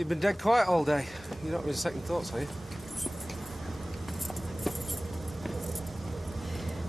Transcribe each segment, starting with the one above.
You've been dead quiet all day. You're not really second thoughts, are you?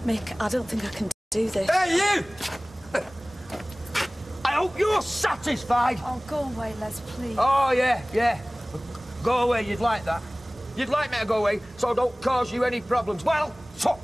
Mick, I don't think I can do this. Hey, you! I hope you're satisfied. Oh, go away, Les, please. Oh, yeah, yeah. Go away, you'd like that. You'd like me to go away, so I don't cause you any problems. Well, so,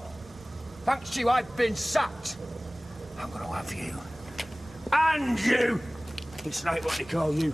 thanks to you, I've been sacked. I'm gonna have you. And you! It's like what they call you.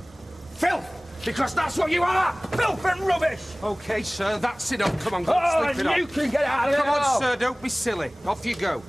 Filth! Because that's what you are! Filth and rubbish! OK, sir, that's enough. Come on, go Oh, and slip it you off. can get out of Come here on, sir, don't be silly. Off you go.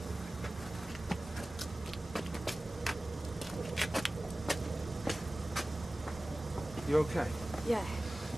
You OK? Yeah.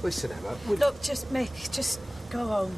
Listen, Emma, we... Look, just Mick, just go home.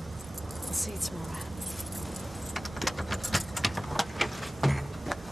I'll see you tomorrow.